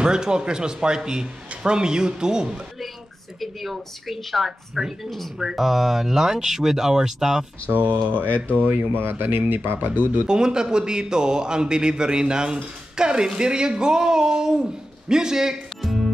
virtual Christmas party from YouTube. links, video, screenshots, or even just words. uh, lunch with our staff. So, eto yung mga tanim ni Papa Dudut. Pumunta po dito ang delivery ng Karinderya Go! Music! Hey,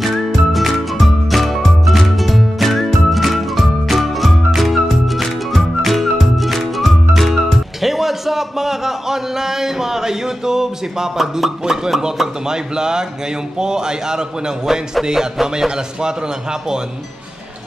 what's up mga ka-online, mga ka-YouTube? Si Papa Dudut po ito and welcome to my vlog. Ngayon po ay araw po ng Wednesday at mamayang alas 4 ng hapon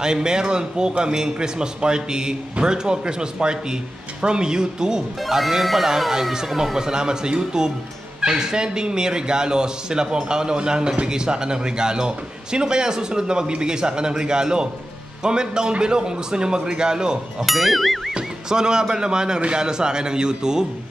ay meron po kaming Christmas party, virtual Christmas party from YouTube. At ngayon pa lang ay gusto ko magpasalamat sa YouTube for sending me regalos. Sila po ang kauna-unahang nagbigay sa akin ng regalo. Sino kaya ang susunod na magbibigay sa akin ng regalo? Comment down below kung gusto nyo magregalo. Okay? So ano nga ba naman ang regalo sa akin ng YouTube?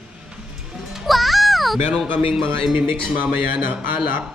Wow! Meron kaming mga imimix mamaya ng alak.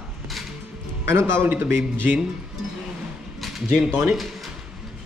Anong tawag dito babe? Gin? Gin tonic?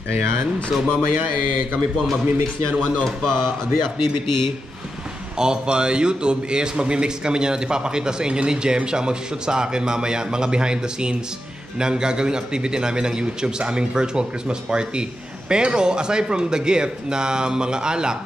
Ayan. So mamaya eh kami po ang magmi-mix niyan. One of uh, the activity of uh, YouTube is magmi-mix kami niyan at ipapakita sa inyo ni Jem. Siya mag-shoot sa akin mamaya mga behind the scenes ng gagawing activity namin ng YouTube sa aming virtual Christmas party. Pero aside from the gift na mga alak,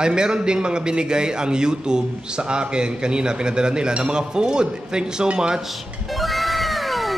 ay meron ding mga binigay ang YouTube sa akin kanina pinadala nila ng mga food. Thank you so much.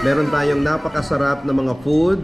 Meron tayong napakasarap na mga food.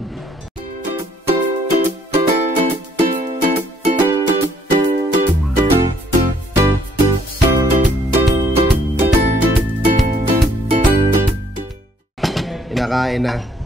Inakain na.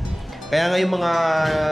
Kaya nga yung mga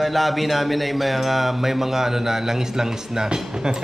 labi namin ay may mga, may mga ano na, langis-langis na.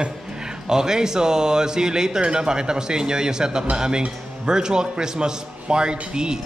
okay, so see you later na. Pakita ko sa inyo yung setup ng aming virtual Christmas party.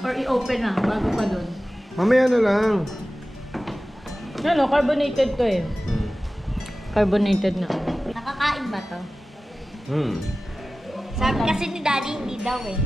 Or i-open na, bago pa dun. Mamaya na lang. Ano, carbonated to eh. Carbonated na. Nakakain ba to? Hmm. Sabi kasi ni Daddy, hindi daw eh.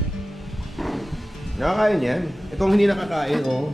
Nakakain yan. Itong hindi nakakain, oh.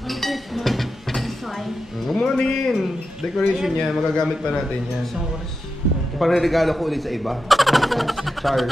On Christmas, this wine. Huwag mo ano yun. Decoration yan. Magagamit pa natin yan. Pagregalo ko ulit sa iba. Char.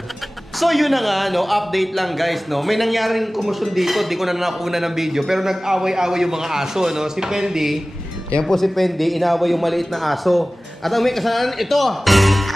So yun na nga, no, update lang guys, no. May nangyaring kumusyon dito, di ko na nakuna ng video, pero nag-away-away yung mga aso, no. Si Pendi, yan po si Pendi, inaway yung maliit na aso. At ang may kasalanan, ito!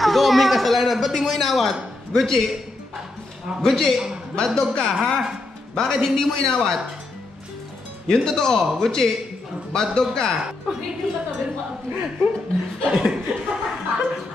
Ito ang may kasalanan. Ba't di mo inawat? Gucci! Gucci! Bad dog ka, ha? Bakit hindi mo inawat? Yun totoo, Gucci. Bad dog ka.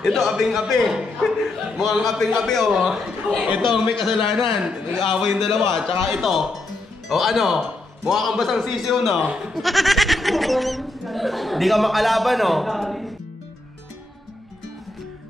Ito, aping-api. Mukhang aping-api, oh. Ito, may kasalanan. Nag-aaway yung dalawa. Tsaka ito. O ano? Mukha kang basang sisiyo, no? Hindi ka makalaban, no?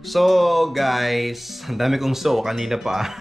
So, guys, ang dami kong so kanina pa.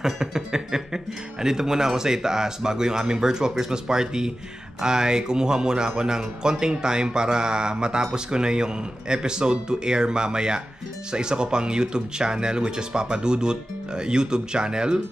Andito muna ako sa itaas bago yung aming virtual Christmas party ay kumuha muna ako ng konting time para matapos ko na yung episode to air mamaya sa isa ko pang YouTube channel which is Papa Dudut uh, YouTube channel.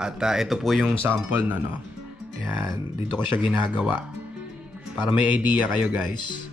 At uh, ito po yung sample na no. Ayan, dito ko siya ginagawa. Para may idea kayo guys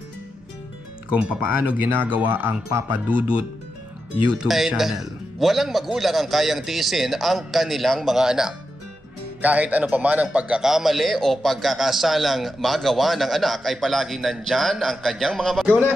kung papaano ginagawa ang Papa Dudut YouTube And channel. walang magulang ang kayang tiisin ang kanilang mga anak. Kahit ano pa man ang pagkakamali o pagkakasalang magawa ng anak ay palaging nandyan ang kanyang mga mag- Ikaw na!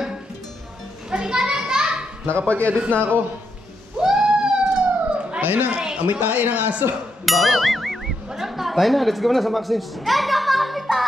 Halika na, Dad! Nakapag-edit na ako. Woo! Tayo na, amoy tayo ng aso. Bawo. Walang tayo. Tayo na, let's go na sa Maxis. Dad, nakamita!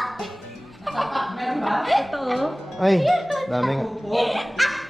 Ito oh. Ay, dami nga.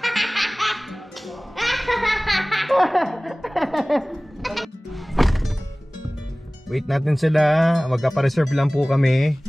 Wait natin sila. Magkapa-reserve lang po kami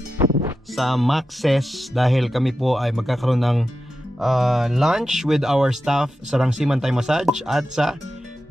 sa Maxes dahil kami po ay magkakaroon ng uh, lunch with our staff sa Rangsiman Thai Massage at sa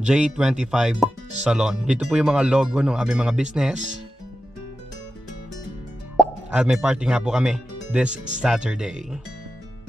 J25 Salon. Dito po yung mga logo ng aming mga business. At may party nga po kami this Saturday.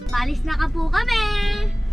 Palis na ka po kami!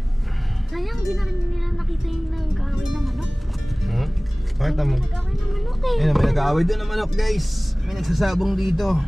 Sayang, di na nila nakita yung nag-away ng manok. Hmm? Pakita mo. Nag-away ng manok eh. Ayun, may nag-aaway doon ng manok guys. May nagsasabong dito.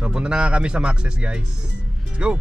So punta na nga kami sa Maxes guys. Let's go!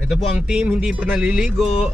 Ito po ang team, hindi pa naliligo.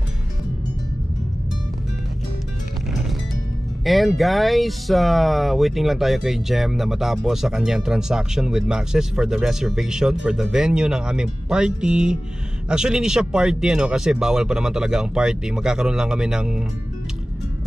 And guys, uh, waiting lang tayo kay Jem na matapos sa kanyang transaction with Maxis for the reservation for the venue ng aming party. Actually, hindi siya party ano kasi bawal pa naman talaga ang party. Magkakaroon lang kami ng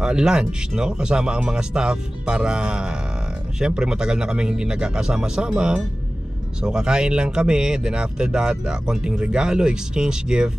uh, lunch, no? Kasama ang mga staff para syempre matagal na kami hindi nagkakasama-sama. So kakain lang kami, then after that, uh, konting regalo, exchange gift.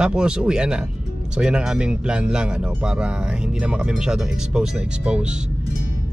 Tapos uwi na. So yan ang aming plan lang ano para hindi naman kami masyadong expose na expose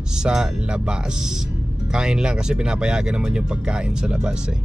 sa labas. Kain lang kasi pinapayagan naman yung pagkain sa labas eh.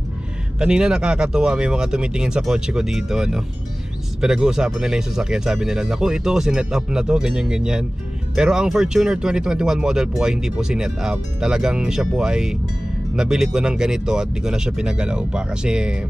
Kanina nakakatuwa may mga tumitingin sa kotse ko dito no. Pinag-uusapan nila yung sasakyan Sabi nila Naku ito sinet up na to Ganyan ganyan Pero ang Fortuner 2021 model po ay hindi po sinet up Talagang siya po ay Nabili ko ng ganito At di ko na siya pinagalaw pa Kasi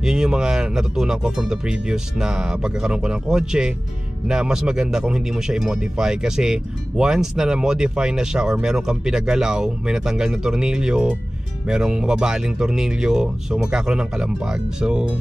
yun yung mga natutunan ko from the previous na pagkakaroon ko ng kotse na mas maganda kung hindi mo siya i-modify. Kasi once na na-modify na siya or meron kang pinagalaw may natanggal na tornilyo merong mababaling tornilyo so magkakaroon ng kalampag. So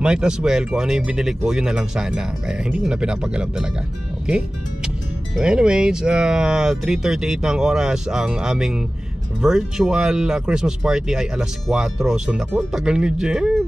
might as well kung ano yung binili ko yun na lang sana. Kaya hindi ko na pinapagalaw talaga. Okay? So anyways uh, 3.38 ng oras ang aming virtual uh, Christmas party ay alas 4 so naku ang tagal ni Jen.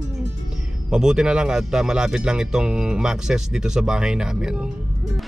Mabuti na lang at uh, malapit lang itong Maxes dito sa bahay namin.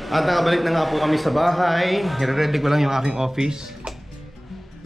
At nakabalik na nga po kami sa bahay. Nire-ready ko lang yung aking office.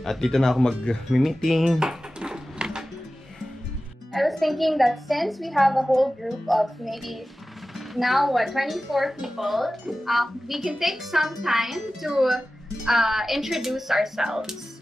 At dito na ako mag-meeting. I was thinking that since we have a whole group of maybe now what 24 people, um, we can take some time to uh, introduce ourselves.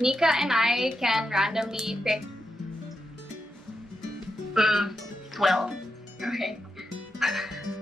Nika and I can randomly pick mm, 12. Okay.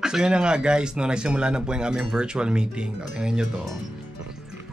So yun na nga guys, no, nagsimula na po yung aming virtual meeting. No, tingnan nyo to.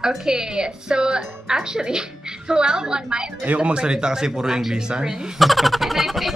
Okay, so actually, 12 on my list. Ayoko magsalita kasi puro. Prince. and I think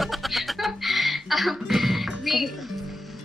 um, we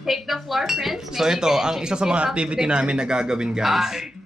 take the floor, Prince. So ito, ang isa sa mga activity namin na gagawin guys Hi!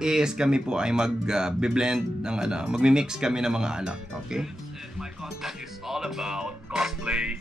Is kami po ay mag-blend ng ano, magmi-mix kami ng mga alak, okay? And my content is all about cosplay,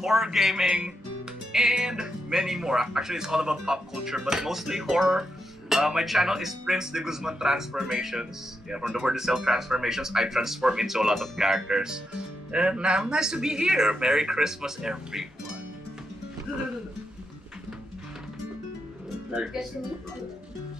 horror gaming, and many more. Actually, it's all about pop culture, but mostly horror. Uh, my channel is Prince de Guzman Transformations. Yeah, from the word itself, transformations, I transform into a lot of characters. And um, nice to be here. Merry Christmas, everyone.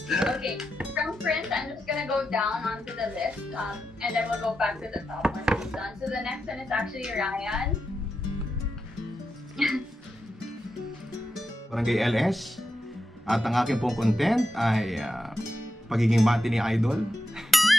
Okay, from Prince, I'm just gonna go down onto the list, um, and then we'll go back to the top when he's done. So the next one is actually Ryan. Barangay LS. At ang aking pong content ay ah, pagiging bati ni Idol.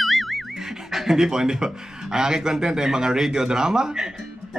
hindi po, hindi po. Ang aking content ay mga radio drama.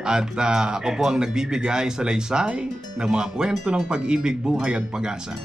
At ah, ako po ang nagbibigay sa laysay ng mga kwento ng pag-ibig, buhay at pag-asa.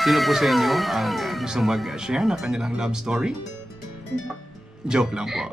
Sino po sa inyo ang gusto mag-share na kanilang love story? Joke lang po.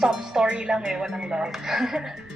Sob story lang eh, walang love.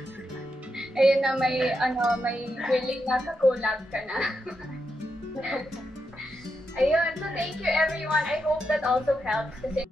Ayun na may, ano, may willing na ka-collab ka na. Ayun, so thank you everyone. I hope that also helps kasi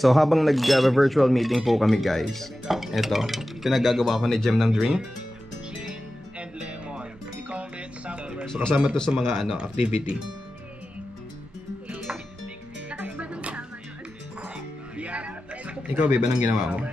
So habang nag-virtual meeting po kami guys, eto, pinagagawa ko ni Jem ng drink. So kasama to sa mga ano activity. Ikaw, babe, anong ginawa mo?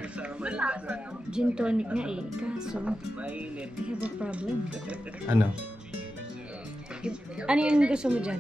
Gin tonic nga eh. Kaso, I have a problem. Ano? Ano yung gusto mo dyan?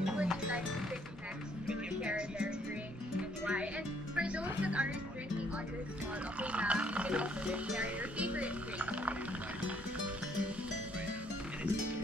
and why. And for those that aren't drinking on this call, okay na, you can also share your favorite drink.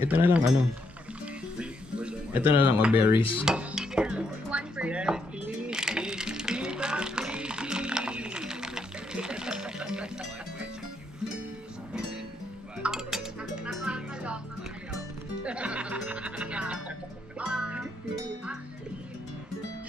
Ito na lang ano. Ito na lang, oh, berries.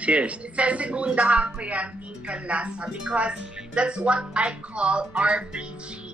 Cheers. Sesegundahan ko yan, Team Kanlasa, because that's what I call RPG.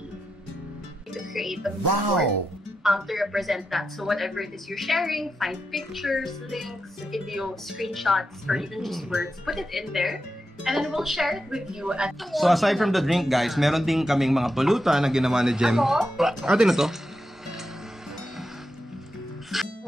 to create a board um, to represent that. So whatever it is you're sharing, find pictures, links, video, screenshots, or even just words, put it in there. And then we'll share it with you at So aside from the drink guys, meron din kaming mga pulutan na ginawa ni Jem. Ako, Atin na to.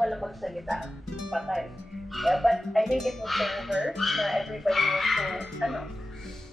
wala magsalita. Patay. Yeah, but I think it was over na everybody was so, ano,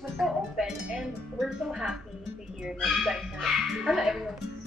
was so open and we're so happy to hear na you guys na, ano, everyone's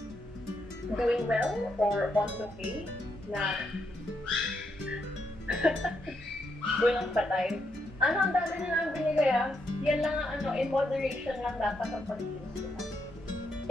doing well or on the way na walang patay. Ano, ang dami na lang binigay ah. Yan lang ang ano, in moderation lang dapat ang pag-inom.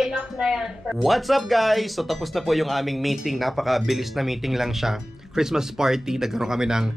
Enough na yan What's up guys? So tapos na po yung aming meeting. Napakabilis na meeting lang siya. Christmas party. Nagkaroon kami ng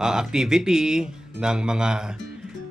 uh, activity ng mga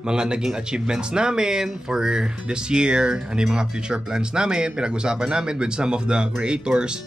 mga naging achievements namin for this year. Ano yung mga future plans namin. Pinag-usapan namin with some of the creators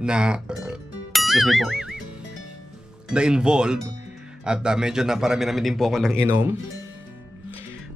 na excuse me po na involved at uh, medyo na parami namin din po ako ng inom.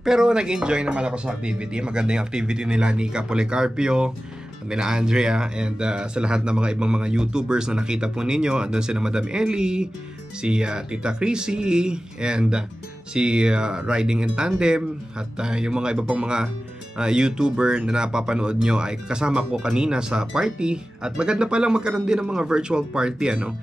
Pero nag-enjoy naman ako sa activity. Maganda yung activity nila ni Policarpio, nila Andrea, and uh, sa lahat ng mga ibang mga YouTubers na nakita po ninyo. Andun sila Madam Ellie, si uh, Tita Chrissy, and uh, si uh, Riding in Tandem, at uh, yung mga iba pang mga uh, YouTuber na napapanood nyo ay kasama ko kanina sa party. At maganda palang magkaroon din ng mga virtual party, ano?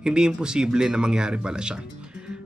Hindi imposible na mangyari pala siya.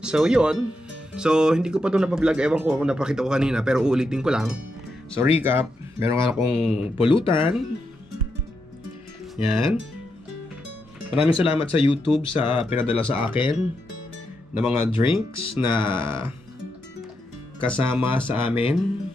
So, yun. So, hindi ko pa ito napablog. Ewan ko kung napakita ko kanina. Pero uulitin ko lang. So, recap. Meron nga akong pulutan. Yan. Maraming salamat sa YouTube sa pinadala sa akin ng mga drinks na kasama sa amin.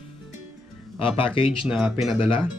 Uh, package na pinadala.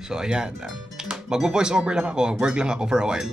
So, ayan. Magvo-voice over lang ako. Work lang ako for a while.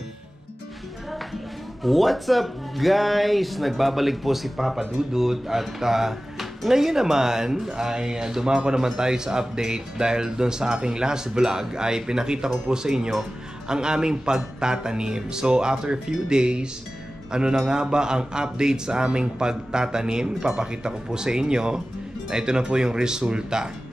What's up guys? Nagbabalik po si Papa Dudut at uh, ngayon naman ay uh, dumako naman tayo sa update dahil doon sa aking last vlog ay pinakita ko po sa inyo ang aming pagtatanim. So after a few days, ano na nga ba ang update sa aming pagtatanim? Papakita ko po sa inyo na ito na po yung resulta.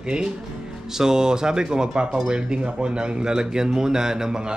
Okay? So sabi ko magpapa-welding ako ng lalagyan muna ng mga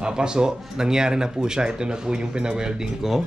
uh, paso. Nangyari na po siya. Ito na po yung pina-welding ko.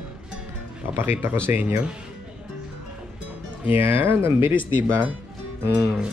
Papakita ko sa inyo. Yan, ang bilis, di ba? Mm.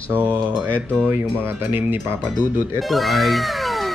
So, ito yung mga tanim ni Papa Dudut. Ito ay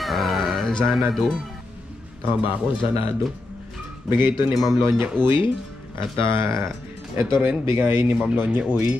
uh, Zanado. Tama ba ako? Zanado. Bigay ito ni Ma'am Lonya Uy. At uh, ito rin, bigay ni Ma'am Lonya Uy.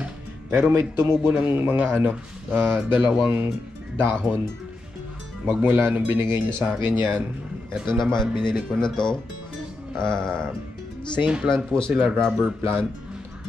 Pero may tumubo ng mga ano, uh, dalawang dahon magmula nung binigay niya sa akin yan ito naman binili ko na to uh, same plant po sila rubber plant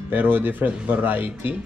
pero different variety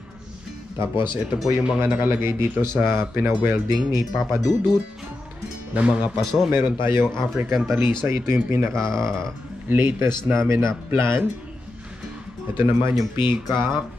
tapos ito po yung mga nakalagay dito sa pina-welding ni Papa Dudut na mga paso meron tayong African Talisa ito yung pinaka latest namin na plant ito naman yung peacock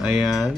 ayan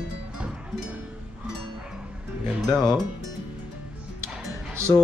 ganda oh So,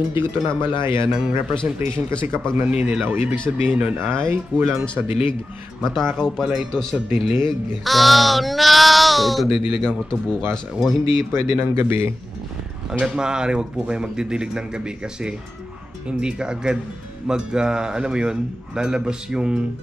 hindi ko to namalaya ng representation kasi kapag naninilaw, ibig sabihin nun ay kulang sa dilig. Matakaw pala ito sa dilig. Sa, oh no! So, ito didiligan ko to bukas. O hindi pwede ng gabi. Hanggat maaari, wag po kayo magdidilig ng gabi kasi hindi ka agad mag, uh, alam mo yun, lalabas yung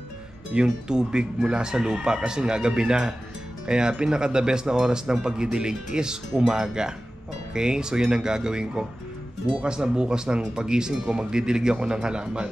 yung tubig mula sa lupa kasi nga gabi na. Kaya pinaka the best na oras ng pagdidilig is umaga. Okay? So, yan ang gagawin ko. Bukas na bukas ng pagising ko, magdidilig ako ng halaman.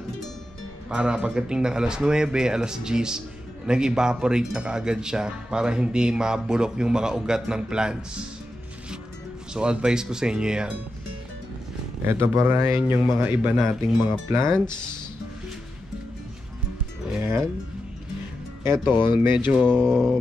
Para pagdating ng alas 9, alas 10, nag-evaporate na kaagad siya para hindi mabulok yung mga ugat ng plants. So, advice ko sa inyo yan. Ito pa rin yung mga iba nating mga plants. Ayan. Ito, medyo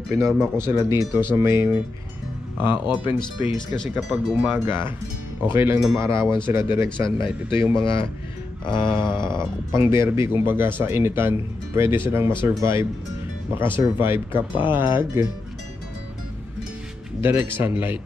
pinorma ko sila dito sa may uh, open space kasi kapag umaga okay lang na maarawan sila direct sunlight ito yung mga uh, pang derby kumbaga sa initan pwede silang masurvive makasurvive kapag direct sunlight.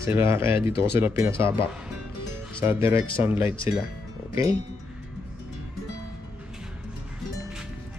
Sila kaya dito ko sila pinasabak sa direct sunlight sila okay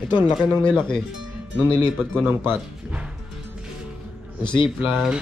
ito ang laki ng nilaki nung nilipat ko ng pot sea plant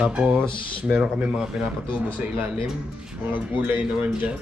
tapos, meron kami mga pinapatubo sa ilalim. Mga gulay naman dyan.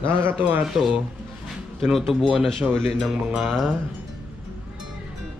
Nakakatuwa to. Oh. Tinutubuan na siya uli ng mga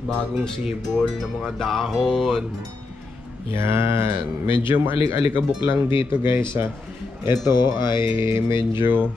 bagong sibol, ng mga dahon. Yan. Medyo maalik-alikabok lang dito guys ha. Ito ay medyo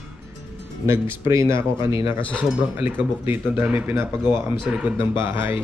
nag-spray na ako kanina kasi sobrang alikabok dito dahil may pinapagawa kami sa likod ng bahay.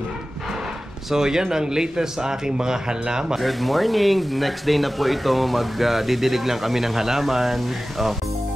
So yan ang latest sa aking mga halaman. Good morning! Next day na po ito. Magdidilig lang kami ng halaman. Oh.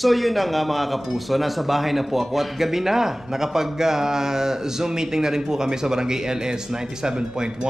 So yun na nga mga kapuso, nasa bahay na po ako at gabi na. Nakapag ah, Zoom meeting na rin po kami sa Barangay LS 97.1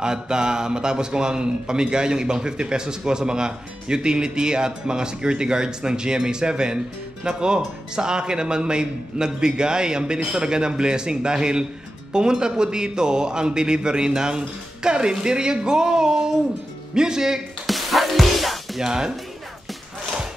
at ah, matapos ko ngang pamigay yung ibang 50 pesos ko sa mga utility at mga security guards ng GMA 7, nako, sa akin naman may nagbigay. Ang bilis talaga ng blessing dahil pumunta po dito ang delivery ng Karinderya Go! Music! Yan.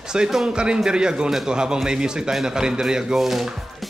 So itong Karinderya Go na to, habang may music tayo ng Karinderya Go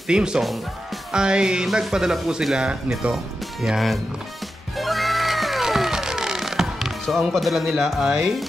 theme song, ay nagpadala po sila nito. Yan. So ang padala nila ay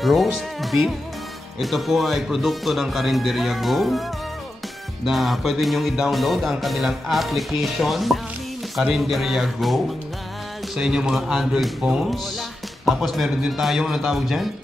roast beef. Ito po ay produkto ng Karinderya Go na pwede nyong i-download ang kanilang application Karinderya Go sa inyong mga Android phones. Tapos meron din tayong, ano tawag dyan?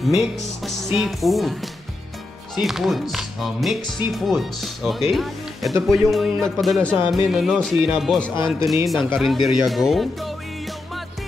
Mixed Seafood. Seafoods. Oh, Mixed Seafoods. Okay? Ito po yung nagpadala sa amin, ano, si na Boss Anthony ng Karinderya Go.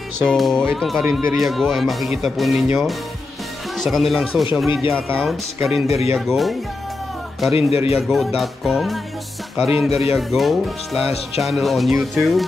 So, itong Karinderya Go ay makikita po ninyo sa kanilang social media accounts, Karinderya Go, karinderyago.com, Karinderya Go slash channel on YouTube.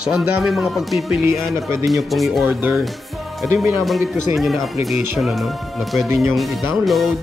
So, ang dami mga pagpipilian na pwede nyo pong i-order. Ito yung binabanggit ko sa inyo na application ano, na pwede nyong i-download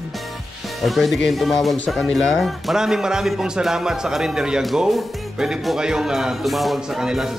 or pwede kayong tumawag sa kanila. Maraming maraming pong salamat sa Karinderya Go. Pwede po kayong ah, tumawag sa kanila sa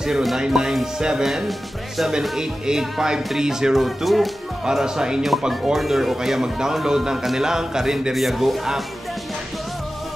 0997-788-5302 para sa inyong pag-order o kaya mag-download ng kanilang Karinderya Go app.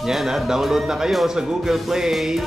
Yan ha, download na kayo sa Google Play.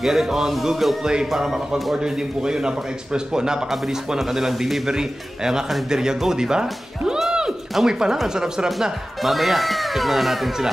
Get it on Google Play para makapag-order din po kayo. Napaka-express po, napakabilis po ng kanilang delivery. Kaya nga Karinderya Go, di ba? Hmm! Amoy pa lang, ang sarap-sarap na. Mamaya, tikman na natin sila.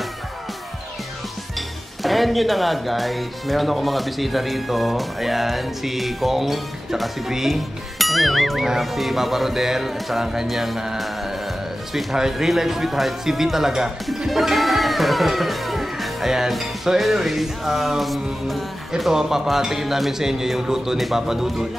And yun na nga guys, meron ako mga bisita rito. Ayan, si Kong, tsaka si B. Uh, si Papa Rodel, at saka ang kanyang ah, sweetheart, real life sweetheart, si B talaga. Ayan. So anyways, um, ito, papahatingin namin sa inyo yung luto ni Papa Dudut.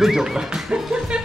No joke lang.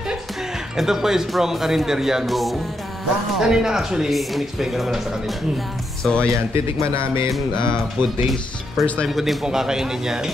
ito po is from Karinderya Go. At kanina actually, in-explain ko naman sa kanila. So ayan, titikman namin uh, food taste. First time ko din pong kakainin yan.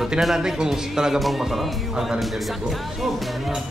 So tingnan natin kung talaga bang masarap ang Karinderya Go.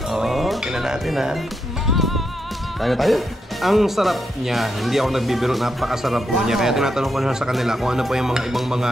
Oo, tingnan natin ha. Tayo tayo. Ang sarap niya, hindi ako nagbibiro, napakasarap po niya. Kaya tinatanong ko na sa kanila kung ano pa yung mga ibang mga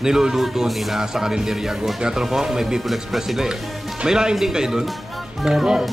niluluto nila sa Karinderya Go. Tinatanong ko kung may Bicol Express sila eh. May laing din kayo dun? Meron.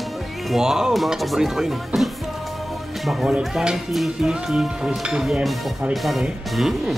Wow, mga paborito ko yun. Bacolod County, Sisig, Crispy Liempo, Kare-Kare. Mm.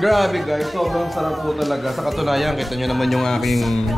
Grabe guys, sobrang sarap po talaga. Sa katunayan, kita nyo naman yung aking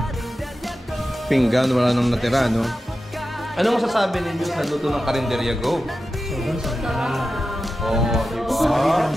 pinggan, wala nang natira, no? Ano masasabi ninyo sa luto ng Karinderya Go? Sobrang sarap. Oh, di ba?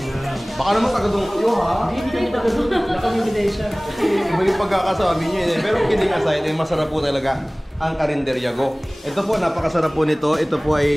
Baka naman taga doon kayo, ha? Hindi kami. Wala kami ebidensya. Iba yung pagkakasabi niyo eh. Pero kidding aside, eh, masarap po talaga ang Karinderya Go. Ito po, napakasarap po nito. Ito po ay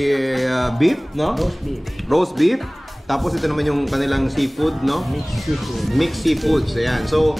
uh, beef, no? Roast beef. Roast beef. Tapos ito naman yung kanilang seafood, no? Mixed seafood. Mixed seafoods. Ayan. So,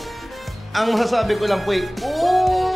ang masasabi ko lang po ay,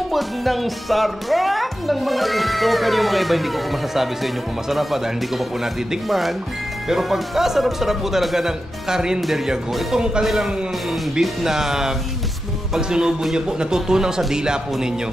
ubod ng sarap ng mga ito. Pero yung mga iba, hindi ko po masasabi sa inyo kung masarap pa dahil hindi ko pa po natitikman. Pero pagkasarap-sarap po talaga ng Karinderya Go. Itong kanilang beef na pag sinubo nyo po, natutunaw sa dila po ninyo.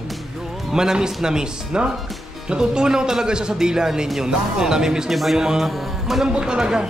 Manamis-namis, no? Natutunaw talaga siya sa dila ninyo. Naku, kung nami-miss niyo po yung mga malambot talaga.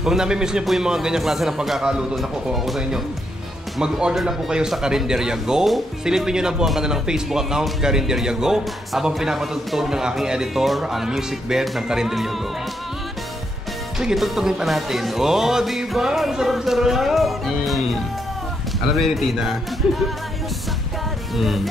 Kung nami-miss niyo po yung mga ganyang klase ng pagkakaluto, naku, kung ako sa inyo, mag-order na po kayo sa Carinderia Go. Silipin niyo lang po ang kanilang Facebook account, Carinderia Go, habang pinapatugtog ng aking editor ang music bed ng Carinderia Go. Sige, tugtugin pa natin. Oh, di ba? Sarap-sarap. Mm. Alam niyo ni Tina? Mm.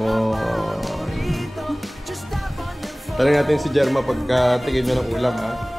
Oh. Tanong natin si Jerma pagka tingin niya ng ulam, ha?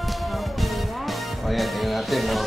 O yan, tingnan natin kung,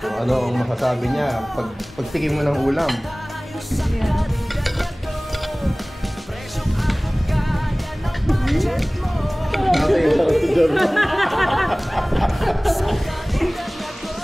kung ano ang masasabi niya pag pagtingin mo ng ulam. Nakatingin sa akin si Jerma.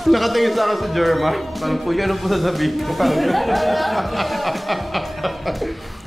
Nakatingin sa akin si Jerma. Parang po, ano po sasabihin ko? Parang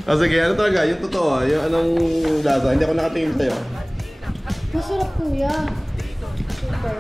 Ah, sige, ano talaga? Yung totoo, yung anong lasa? Hindi ako nakatingin sa'yo. Masarap kuya. Super.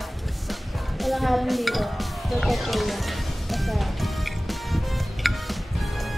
Walang halang dito. Super kuya. Masarap.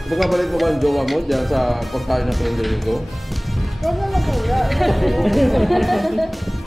Pagkabalit mo ba ang jowa mo dyan sa pagkain ng calendar ko? Huwag na kuya.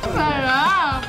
Sarap!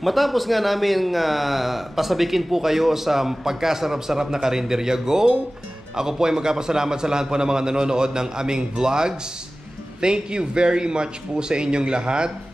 Matapos nga namin ah, pasabikin po kayo sa pagkasarap-sarap na Karinderya Go, ako po ay magkapasalamat sa lahat po ng mga nanonood ng aming vlogs. Thank you very much po sa inyong lahat.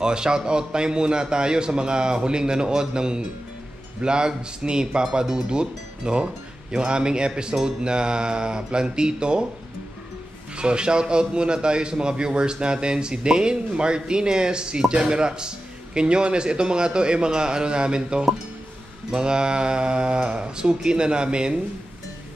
O, shout out time muna tayo sa mga huling nanood ng vlogs ni Papa Dudut, no? Yung aming episode na Plantito. So, shout out muna tayo sa mga viewers natin, si Dane Martinez, si Jemirax Quinones. Ito mga to, eh mga ano namin to, mga suki na namin.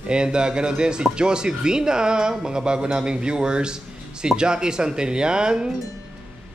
And uh, ganoon din si Josie Vina, mga bago naming viewers. Si Jackie Santillan.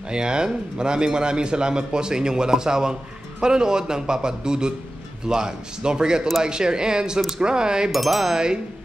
Ayan, maraming maraming salamat po sa inyong walang sawang panonood ng Papa Dudut Vlogs. Don't forget to like, share, and subscribe. Bye-bye!